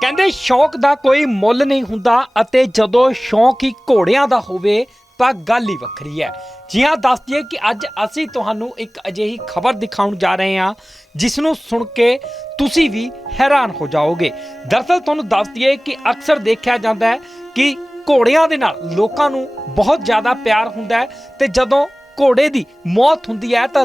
ਕਹਿੰਦੇ ਸ਼ੌਕ ਦਾ ਕੋਈ ਮੁੱਲ ਨਹੀਂ ਹੁੰਦਾ ਅਤੇ ਜਦੋਂ ਸ਼ੌਕ ਹੀ ਘੋੜਿਆਂ ਦਾ ਹੋਵੇ ਤਾਂ ਗੱਲ ਹੀ ਵੱਖਰੀ ਹੈ। ਜੀ ਹਾਂ, ਦੱਸ ਦਈਏ ਕਿ ਅੱਜ ਅਸੀਂ ਤੁਹਾਨੂੰ ਇੱਕ ਅਜਿਹੀ ਖਬਰ ਦਿਖਾਉਣ ਜਾ ਰਹੇ ਹਾਂ, ਜਿਸ ਨੂੰ ਸੁਣ ਕੇ ਤੁਸੀਂ ਵੀ ਹੈਰਾਨ ਹੋ ਜਾਓਗੇ। ਦਰਅਸਲ ਤੁਹਾਨੂੰ ਦੱਸ ਦਈਏ ਕਿ ਅਕਸਰ ਦੇਖਿਆ ਜਾਂਦਾ ਹੈ ਕਿ ਘੋੜਿਆਂ ਦੇ ਨਾਲ ਲੋਕਾਂ ਨੂੰ ਬਹੁਤ ਜ਼ਿਆਦਾ ਪਿਆਰ ਹੁੰਦਾ ਹੈ ਤੇ ਜਦੋਂ ਘੋੜੇ ਦੀ ਮੌਤ ਹੁੰਦੀ ਹੈ ਤਾਂ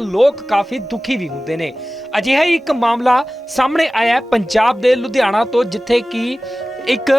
ਲੋਕ ਕਾਫੀ ਦੁਖੀ ਵੀ ਹੁੰਦੇ ਨੇ। ਅਜਿਹਾ ਹੀ ਇੱਕ ਮਾਮਲਾ ਸਾਹਮਣੇ ਆਇਆ ਹੈ ਪੰਜਾਬ ਦੇ ਲੁਧਿਆਣਾ ਤੋਂ, ਜਿੱਥੇ ਕਿ ਇੱਕ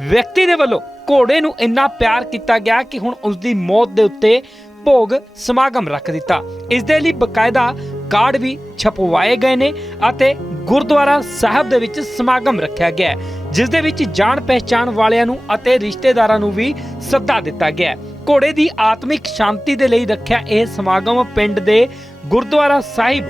ਵਿਅਕਤੀ ਦੇ ਵੱਲੋਂ ਘੋੜੇ ਨੂੰ ਇੰਨਾ ਪਿਆਰ ਕੀਤਾ ਗਿਆ ਕਿ ਹੁਣ ਉਸ ਦੀ ਮੌਤ ਦੇ ਉੱਤੇ ਭੋਗ ਸਮਾਗਮ ਰੱਖ ਦਿੱਤਾ। ਇਸ ਦੇ ਲਈ ਬਕਾਇਦਾ ਕਾਰਡ ਵੀ ਛਪਵਾਏ ਗਏ ਨੇ ਅਤੇ ਗੁਰਦੁਆਰਾ ਸਾਹਿਬ ਦੇ ਵਿੱਚ ਸਮਾਗਮ ਰੱਖਿਆ ਗਿਆ ਹੈ। ਜਿਸ ਦੇ ਵਿੱਚ ਜਾਣ ਪਹਿਚਾਣ ਵਾਲਿਆਂ ਨੂੰ ਅਤੇ ਰਿਸ਼ਤੇਦਾਰਾਂ ਨੂੰ ਵੀ ਸੱਦਾ ਦਿੱਤਾ ਗਿਆ ਘੋੜੇ ਦੀ ਆਤਮਿਕ ਸ਼ਾਂਤੀ ਦੇ ਲਈ ਰੱਖਿਆ ਇਹ ਸਮਾਗਮ ਪਿੰਡ ਦੇ ਗੁਰਦੁਆਰਾ ਸਾਹਿਬ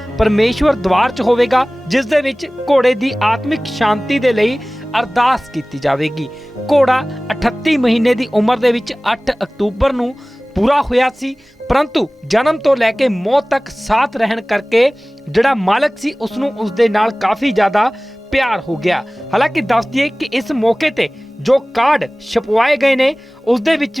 ਪਰਮੇਸ਼ਵਰ ਦਵਾਰ 'ਚ ਹੋਵੇਗਾ, ਜਿਸ ਦੇ ਵਿੱਚ ਘੋੜੇ ਦੀ ਆਤਮਿਕ ਸ਼ਾਂਤੀ ਦੇ ਲਈ ਅਰਦਾਸ ਕੀਤੀ ਜਾਵੇਗੀ। ਘੋੜਾ 38 ਮਹੀਨੇ ਦੀ ਉਮਰ ਦੇ ਵਿੱਚ 8 ਅਕਤੂਬਰ ਨੂੰ ਪੂਰਾ ਹੋਇਆ ਸੀ, ਪਰੰਤੂ ਜਨਮ ਤੋਂ ਲੈ ਕੇ ਮੌਤ ਤੱਕ ਸਾਥ ਰਹਿਣ ਕਰਕੇ ਜਿਹੜਾ ਮਾਲਕ ਸੀ ਉਸ ਨੂੰ ਉਸ ਦੇ ਨਾਲ ਕਾਫੀ ਜ਼ਿਆਦਾ ਪਿਆਰ ਹੋ ਗਿਆ। ਹਾਲਾਂਕਿ ਦੱਸ ਦਈਏ ਕਿ ਇਸ ਮੌਕੇ ਤੇ ਜੋ ਕਾਰਡ ਛਪਵਾਏ ਗਏ ਨੇ ਉਸ ਦੇ ਵਿੱਚ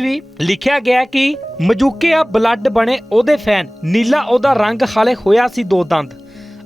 ਵੀ ਲਿਖਿਆ ਗਿਆ ਕਿ ਮਜੂਕੀਆ ਬਲੱਡ ਬਣੇ ਉਹਦੇ ਫੈਨ, ਨੀਲਾ ਉਹਦਾ ਰੰਗ ਹਾਲੇ ਹੋਇਆ ਸੀ ਦੋ ਦੰਦ।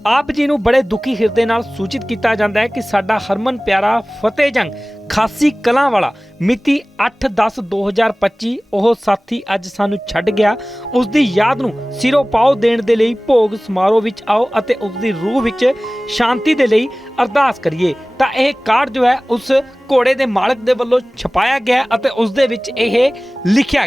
ਆਪ ਜੀ ਨੂੰ ਬੜੇ ਦੁਖੀ ਹਿਰਦੇ ਨਾਲ ਸੂਚਿਤ ਕੀਤਾ ਜਾਂਦਾ ਹੈ ਕਿ ਸਾਡਾ ਹਰਮਨ ਪਿਆਰਾ ਫਤਿਹ ਜੰਗ ਖਾਸੀ ਕਲਾਂ ਵਾਲਾ ਮਿਤੀ 8/10/2025 ਉਹ ਸਾਥੀ ਅੱਜ ਸਾਨੂੰ ਛੱਡ ਗਿਆ। ਉਸ ਦੀ ਯਾਦ ਨੂੰ ਸਿਰੋਂ ਪਾਉ ਦੇਣ ਦੇ ਲਈ ਭੋਗ ਸਮਾਰੋਹ ਵਿੱਚ ਆਓ ਅਤੇ ਉਸ ਦੀ ਰੂਹ ਵਿੱਚ ਸ਼ਾਂਤੀ ਦੇ ਲਈ ਅਰਦਾਸ ਕਰੀਏ। ਤਾਂ ਇਹ ਕਾਰਡ ਜੋ ਹੈ, ਉਸ ਘੋੜੇ ਦੇ ਮਾਲਕ ਦੇ ਵੱਲੋਂ ਛਪਾਇਆ ਗਿਆ ਅਤੇ ਉਸ ਦੇ ਵਿੱਚ ਇਹ ਲਿਖਿਆ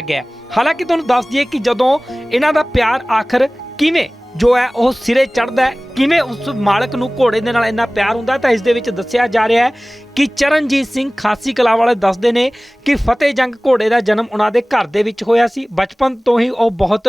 ਗਿਆ। ਹਾਲਾਂਕਿ ਤੁਹਾਨੂੰ ਦੱਸ ਦਈਏ ਕਿ ਜਦੋਂ ਇਹਨਾਂ ਦਾ ਪਿਆਰ ਆਖਰ ਕਿਵੇਂ ਜੋ ਹੈ ਉਹ ਸਿਰੇ ਚੜਦਾ ਕਿਵੇਂ ਉਸ ਮਾਲਕ ਨੂੰ ਘੋੜੇ ਦੇ ਨਾਲ ਇੰਨਾ ਪਿਆਰ ਹੁੰਦਾ ਤਾਂ ਇਸ ਦੇ ਵਿੱਚ ਦੱਸਿਆ ਜਾ ਰਿਹਾ ਹੈ ਕਿ ਚਰਨਜੀਤ ਸਿੰਘ ਖਾਸੀ ਕਲਾ ਵਾਲੇ ਦੱਸਦੇ ਨੇ ਕਿ ਫਤਿਹ ਜੰਗ ਘੋੜੇ ਦਾ ਜਨਮ ਉਹਨਾਂ ਦੇ ਘਰ ਦੇ ਵਿੱਚ ਹੋਇਆ ਸੀ। ਬਚਪਨ ਤੋਂ ਹੀ ਉਹ ਬਹੁਤ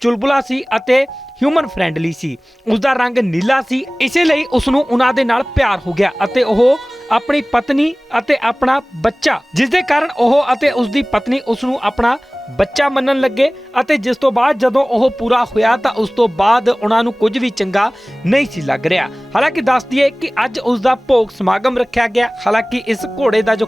ਚੁਲਬੁਲਾ ਸੀ ਅਤੇ ਹਿਊਮਨ ਫ੍ਰੈਂਡਲੀ ਸੀ। ਉਸ ਦਾ ਰੰਗ ਨੀਲਾ ਸੀ। ਇਸੇ ਲਈ ਉਸ ਨੂੰ ਉਹਨਾਂ ਦੇ ਨਾਲ ਪਿਆਰ ਹੋ ਗਿਆ ਅਤੇ ਉਹ ਆਪਣੀ ਪਤਨੀ ਅਤੇ ਆਪਣਾ ਬੱਚਾ। ਜਿਸ ਦੇ ਕਾਰਨ ਉਹ ਅਤੇ ਉਸ ਦੀ ਪਤਨੀ ਉਸ ਨੂੰ ਆਪਣਾ ਬੱਚਾ ਮੰਨਣ ਲੱਗੇ ਅਤੇ ਜਿਸ ਤੋਂ ਬਾਅਦ ਜਦੋਂ ਉਹ ਪੂਰਾ ਹੋਇਆ ਤਾਂ ਉਸ ਤੋਂ ਬਾਅਦ ਉਹਨਾਂ ਨੂੰ ਕੁਝ ਵੀ ਚੰਗਾ ਨਹੀਂ ਸੀ ਲੱਗ ਰਿਹਾ। ਹਾਲਾਂਕਿ ਦੱਸ ਦਈਏ ਕਿ ਅੱਜ ਉਸ ਦਾ ਭੋਗ ਸਮਾਗਮ ਰੱਖਿਆ ਗਿਆ। ਹਾਲਾਂਕਿ ਇਸ ਘੋੜੇ ਦਾ ਜੋ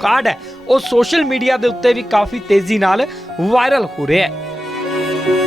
ਕਾਰਡ ਹੈ, ਉਹ ਸੋਸ਼ਲ ਮੀਡੀਆ ਦੇ ਉੱਤੇ ਵੀ ਕਾਫੀ ਤੇਜ਼ੀ ਨਾਲ ਵਾਇਰਲ ਹੋ ਰਿਹਾ ਹੈ।